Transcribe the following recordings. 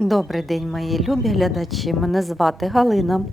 Добрий день, мої любі глядачі. Мене звати Галина.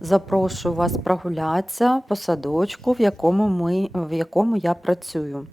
Запрошую вас прогулятися по садочку, в якому, ми, в якому я працюю.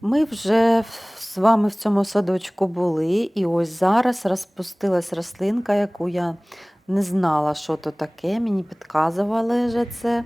Ми вже з вами в цьому садочку були, і ось зараз розпустилась рослинка, яку я не знала, що то таке. Мені підказували вже це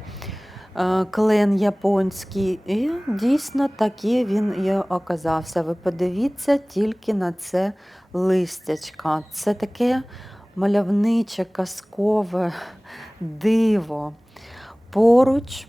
клен японський. І дійсно такий він і оказався. Ви подивіться тільки на це листячка. Це таке мальовниче, казкове диво. Поруч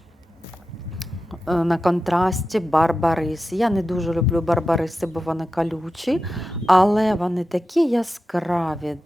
е, на контрасті барбарис. Я не дуже люблю барбариси, бо вони колючі, але вони такі яскраві.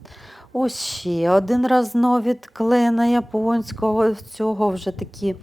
Ось ще один разновід клена японського. Цього вже такі е,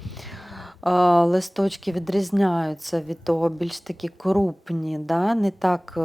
листочки відрізняються від того, більш такі крупні, да? не так е,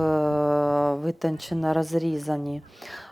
витончено розрізані,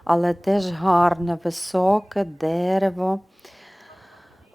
але теж гарне, високе дерево.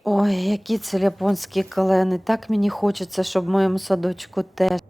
Ой, які це японські клени. Так мені хочеться, щоб в моєму садочку теж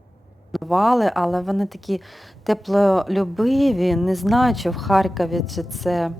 бували, але вони такі теплолюбиві. Не знаю, чи в Харкові чи це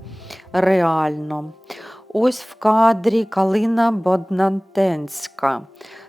реально. Ось в кадрі Калина Боднантенська.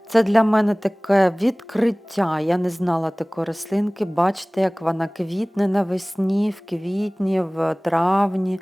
Це для мене таке відкриття. Я не знала такої рослинки. Бачите, як вона квітне навесні, в квітні, в травні.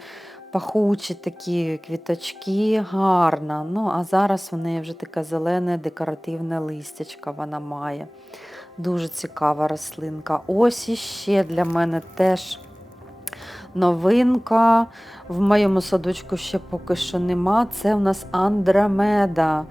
Пахучі такі квіточки, гарна. Ну, а зараз в неї вже таке зелене декоративне листячко вона має. Дуже цікава рослинка. Ось іще для мене теж новинка. В моєму садочку ще поки що нема. Це у нас Андромеда.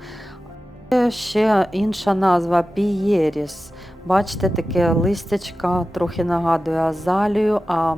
Ще інша назва Пієріс. Бачите, таке листячка трохи нагадує азалію, а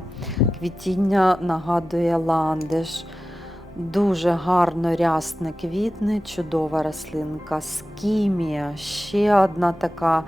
квітіння нагадує ландиш. Дуже гарно рясне квітне, чудова рослинка. Скімія, ще одна така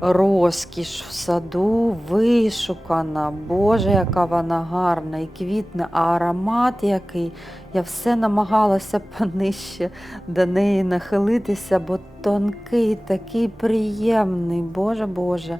розкіш в саду, вишукана. Боже, яка вона гарна і квітне, а аромат який. Я все намагалася понижче до неї нахилитися, бо тонкий, такий приємний. Боже Боже.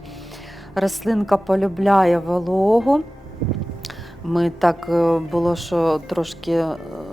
Рослинка полюбляє вологу. Ми так е, було, що трошки е,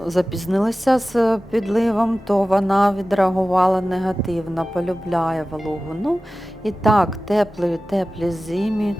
запізнилися з підливом, то вона відреагувала негативно, полюбляє вологу. Ну і так, теплі, теплі зимі.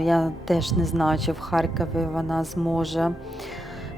Я теж не знаю, чи в Харкові вона зможе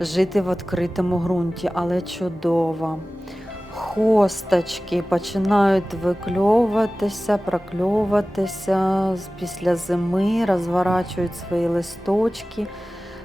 жити в відкритому ґрунті, але чудова. Хосточки починають викльовуватися, прокльовуватися після зими, розворачують свої листочки.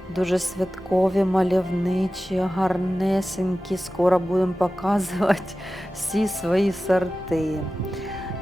Дуже святкові, мальовничі, гарнесенькі. Скоро будемо показувати всі свої сорти.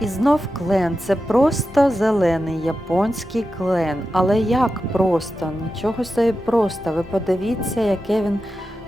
І знов клен. Це просто зелений японський клен. Але як просто? Нічого собі просто. Ви подивіться, яке він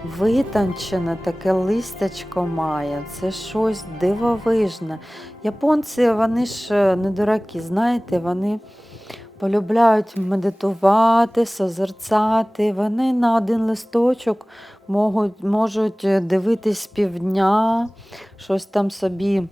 витончене, таке листячко має. Це щось дивовижне. Японці, вони ж е, не дураки, знаєте, вони полюбляють медитувати, созерцати. Вони на один листочок можуть, можуть дивитись півдня, щось там собі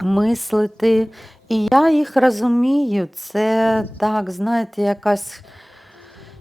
мислити. І я їх розумію. Це так, знаєте, якась.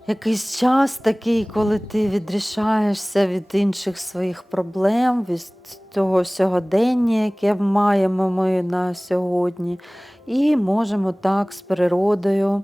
Якийсь час такий, коли ти відрішаєшся від інших своїх проблем, від того сьогодення, яке маємо ми на сьогодні, і можемо так з природою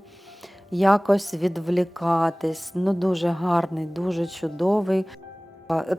якось відвлікатись. Ну, дуже гарний, дуже чудовий,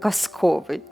казковий.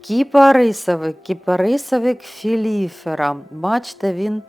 Кіпарисовик, кіпарисовик філіфера. Бачите, він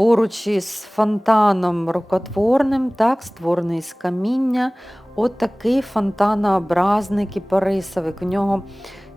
поруч із фонтаном рукотворним, так, створений з каміння. От такий фонтанообразний кіпарисовик. В нього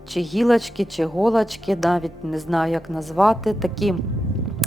чи гілочки, чи голочки, навіть не знаю, як назвати, такі,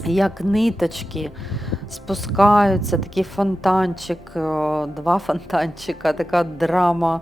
як ниточки, спускаються, такий фонтанчик, два фонтанчика, така драма,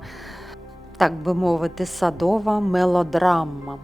так би мовити, садова мелодрама.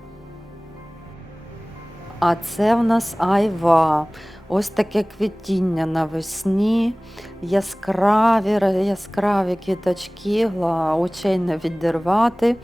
А це в нас айва. Ось таке квітіння навесні, яскраві, яскраві квіточки, очей не відірвати.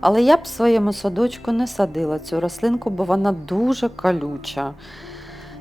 Але я б в своєму садочку не садила цю рослинку, бо вона дуже колюча.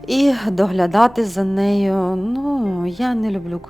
І доглядати за нею, ну, я не люблю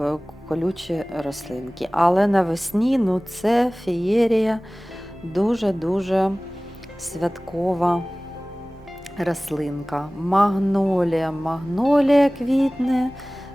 колючі рослинки. Але навесні ну, це феєрія дуже-дуже святкова рослинка. Магнолія. Магнолія квітне,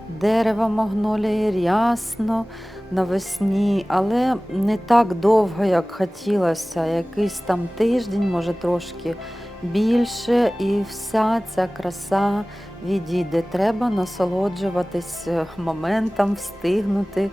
дерево магнолії рясно навесні, але не так довго, як хотілося. Якийсь там тиждень, може трошки більше, і вся ця краса відійде. Треба насолоджуватись е, моментом, встигнути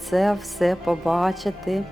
це все побачити.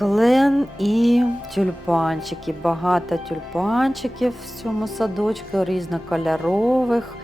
Клен і тюльпанчики. Багато тюльпанчиків в цьому садочку, різнокольорових,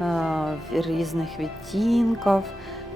е, різних відтінків.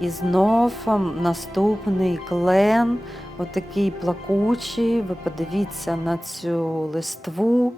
І знов наступний клен, отакий плакучий. Ви подивіться на цю листву.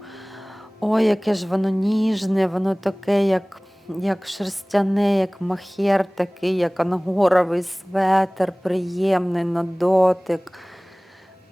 Ой, яке ж воно ніжне, воно таке, як, як шерстяне, як махер, такий, як ангоровий светр, приємний на дотик.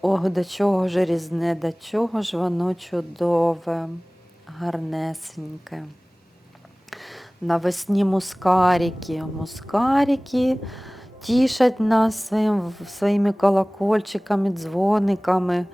Ох, до чого ж різне, до чого ж воно чудове, гарнесеньке. Навесні мускарики. Мускарики тішать нас своїм, своїми колокольчиками, дзвониками.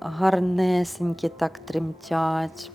Гарнесенькі так тремтять.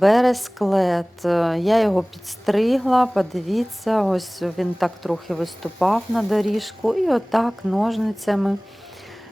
Бересклет. Я його підстригла, подивіться, ось він так трохи виступав на доріжку. І отак ножницями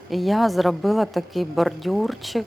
я зробила такий бордюрчик.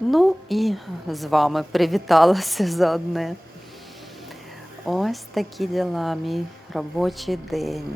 Ну і з вами привіталася заодне. Ось такі діла, мій робочий день.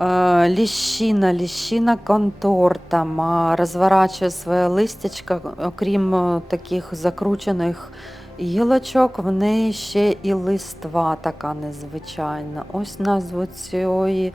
Е, Ліщина, ліщина контортом розворачує своє листячко, окрім е, таких закручених гілочок, в неї ще і листва така незвичайна. Ось назву цієї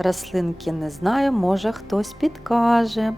рослинки не знаю, може хтось підкаже.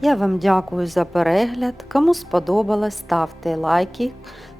Я вам дякую за перегляд. Кому сподобалось, ставте лайки.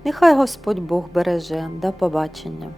Нехай Господь Бог береже. До побачення.